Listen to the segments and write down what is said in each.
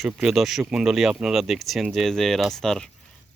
সুপ্রিয় দর্শক মণ্ডলী আপনারা দেখছেন যে যে রাস্তার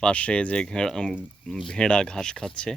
পাশে যে ভেড়া ঘাস খাচ্ছে।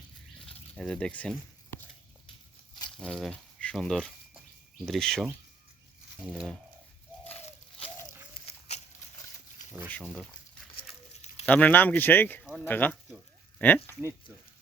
এই যে দেখছেন সুন্দর দৃশ্য। সুন্দর। আপনার নাম কি শেখ? কাকা? হ্যাঁ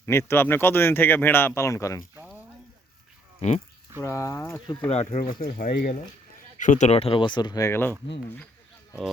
নিত্য। আপনি কতদিন থেকে ভেড়া পালন করেন? হুম? পুরা সতেরো আঠেরো বছর হয়ে গেল। সতেরো আঠারো বছর হয়ে গেল? ও।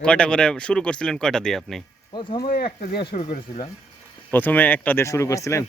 কয়টা করে শুরু করছিলেন কয়টা দিয়ে আপনি? প্রথমে একটা দিয়ে শুরু করেছিলাম। প্রথমে একটা দিয়ে শুরু করছিলেন?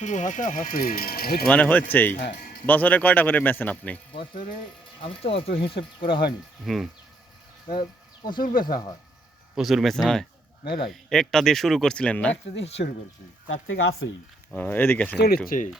শুরু। মানে হচ্ছেই। হ্যাঁ। বছরে কয়টা করে বেচেন আপনি? বছরে আমি তো অত হিসেব করা হয়নি। হুম। প্রচুর বেচা হয়। প্রচুর বেচা হয়? মেলাই একটা দিয়ে শুরু করছিলেন না? একটা দিয়ে শুরু করেছি। তার থেকে আসেই। এদিকে আসেন। চলেছে।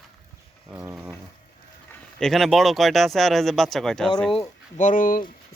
এখানে বড় কয়টা আছে আর বাচ্চা কয়টা আছে? বড় বড়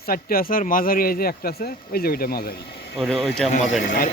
চারটে আছে আর মাঝারি এই যে একটা আছে ওই যে ওইটা মাঝারি। ওইটা মজারি না? আর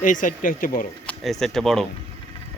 এই চারটে হচ্ছে বড়। এই সেটটা বড়?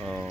ও।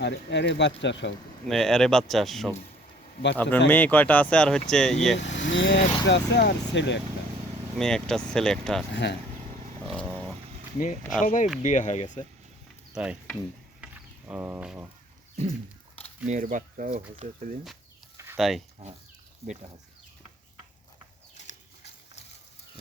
আর এরে বাচ্চা সব। এ- আরে বাচ্চা সব। আপনার মেয়ে কয়টা আছে আর হচ্ছে ইয়ে? মেয়ে- মেয়ে একটা আছে আর ছেলে একটা। মেয়ে একটা ছেলে একটা। হ্যাঁ। ও, মেয়ে সবাই বিয়ে হয়ে গেছে। তাই? ও, মেয়ের বাচ্চাও হয়েছে সেদিন। তাই? হ্যাঁ বেটা হয়েছে।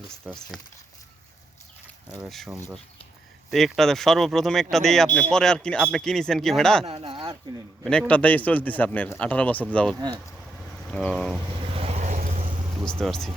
বুঝতে পারছি। আরে সুন্দর। তো একটা সর্বপ্রথম একটা দিয়ে আপনি পরে আর কিনে আপনি কিনেছেন কি ভেড়া? মানে একটা দিয়ে চলতেছে আপনার আঠারো বছর যাবত। হ্যাঁ। ও বুঝতে পারছি।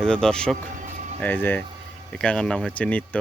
এই যে দর্শক এই যে এই কাকার নাম হচ্ছে নিত্য।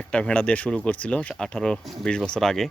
একটা ভেড়া দিয়ে শুরু করছিল আঠারো বিশ বছর আগে।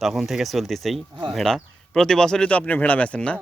তখন থেকে চলতেছেই হ্যাঁ। ভেড়া। প্রতি বছরই তো আপনি ভেড়া বেচেন না?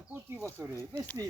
বেশি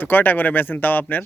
তো কয়টা করে বেচেন তাও আপনার?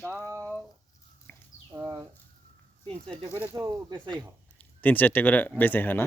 তিন চারটে করে তো বেচাই হয়। তিন চারটে করে বেচে হয় না?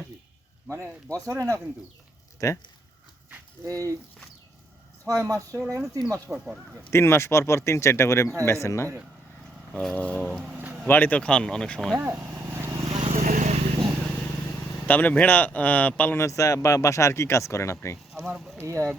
মানে বছরে না কিন্তু? এই ছয় মাস লাগে তিন মাস পর পর তিন মাস পর পর তিন চারটা করে হ্যাঁ, বেচেন না। ও বাড়িতেও খান অনেক সময়। হ্যাঁ। তারপরে ভেড়া পালনের বাসা আর কি কাজ করেন আপনি? আমার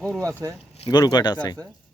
গরু আছে। গরু কয়টা আছে?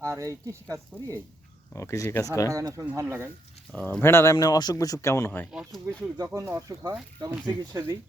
আর এই কৃষি কাজ করি ও কৃষি কাজ করেন? ধান লাগাই। ভেড়ার এমনি অসুখ বিসুখ কেমন হয়? অসুখ বিসুখ যখন অসুখ হয় তখন চিকিৎসা দিই।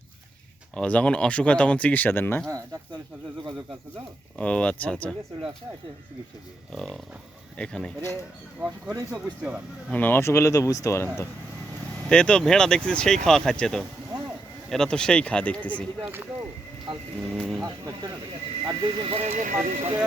ও যখন অসুখ হয় তখন চিকিৎসা দেন না? হ্যাঁ ডাক্তারের সাথে যোগাযোগ আছে তো। ও আচ্ছা আচ্ছা। চলে আসে এসে চিকিৎসা দিই ও এখানে অসুখ হলেই তো বুঝতে পারি না অসুখ হলে তো বুঝতে পারেন তো। তো এ তো ভেড়া দেখতেছি সেই খাওয়া খাচ্ছে তো। হ্যাঁ। এরা তো সেই খায় দেখতেছি।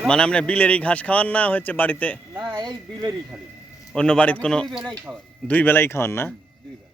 মানে আপনি বিলেরই ঘাস খাওয়ান না হচ্ছে বাড়িতে? না এই বিলেরই খালি। অন্য বাড়ির কোনো দুই বেলাই খাওয়ান না? বেলা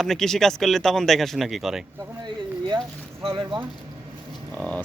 আপনি কৃষি কাজ করলে তখন দেখাশোনা কি করে?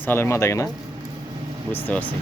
সালের মা। দেখে না? বুঝতে পারছি।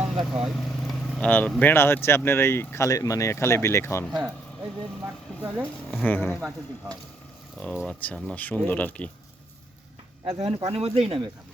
বাংলা আর ভেড়া হচ্ছে আপনার এই খালে মানে খালে বিলে খাওয়ান। হ্যাঁ এই যে মাঠ শুকালে হুম, হুম। এই মাঠের দিকে খাওয়াই। ও আচ্ছা না সুন্দর আর কি। এতখানি পানির মধ্যেই নামে খাবে।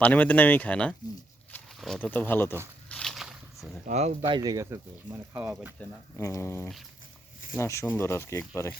পানির মধ্যে নেমেই খায় না। ও তো ভালো তো। তাও বাইরে গেছে তো মানে খাওয়া পাচ্ছে না। না সুন্দর আর কি একবারে।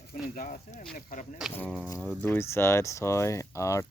এখন যা আছে এমনি খারাপ নেই। দুই চার ছয় আট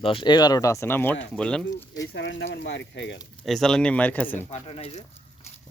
দশ এগারোটা আছে না মোট হ্যাঁ, বললেন? এই সালানটা আমার মার খেয়ে গেল। এই মার খাচ্ছেন পাটা নাই যে।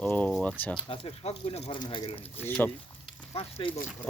ও আচ্ছা। সব গুণে ভরণ হয়ে গেল সব?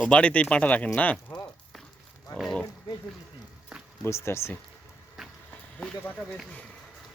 ও বাড়িতেই পাঁঠা রাখেন না? হ্যাঁ ও। বুঝতে পারছি।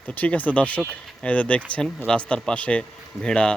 তো ঠিক আছে দর্শক এই যে দেখছেন রাস্তার পাশে ভেড়া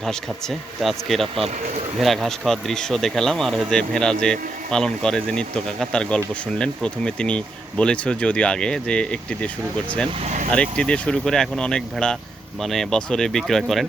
ঘাস খাচ্ছে। তো আজকের আপনার ভেড়া ঘাস খাওয়ার দৃশ্য দেখালাম। আর ওই যে ভেড়া যে পালন করে যে নিত্য কাকা তার গল্প শুনলেন। প্রথমে তিনি বলেছিল যদিও আগে যে একটি দিয়ে শুরু করছিলেন। আর একটি দিয়ে শুরু করে এখন অনেক ভেড়া মানে বছরে বিক্রয় করেন।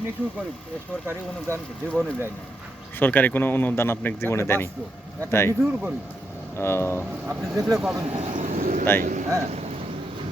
সরকারি কোনো অনুদান আপনাকে জীবনে দেয়নি। তাই? আপনি দেখলে তাই। হ্যাঁ।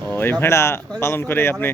ও এই ভেড়া পালন করে আপনি।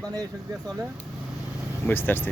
বুঝতে পারছি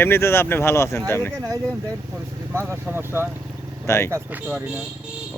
এমনিতে তো আপনি ভালো আছেন তো আপনি সমস্যা তাই? কাজ করতে পারি না।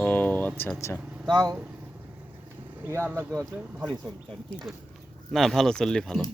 ও আচ্ছা আচ্ছা। তাও আল্লাহ দোয়াতে ভালোই চলছে। কি করি? না ভালো চললে ভালো।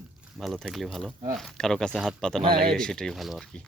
ভালো থাকলে ভালো। হ্যাঁ। কারও কাছে হাত পাতা না লাগে সেটাই ভালো আর কি।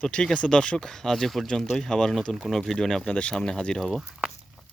তো ঠিক আছে দর্শক আজ এ পর্যন্তই। আবার নতুন কোনো ভিডিও নিয়ে আপনাদের সামনে হাজির হব।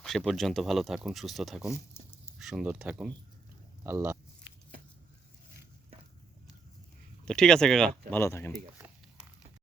সে পর্যন্ত ভালো থাকুন সুস্থ থাকুন সুন্দর থাকুন। আল্লাহ। তো ঠিক আছে কাকা আচ্ছা, ভালো থাকেন। ঠিক আছে।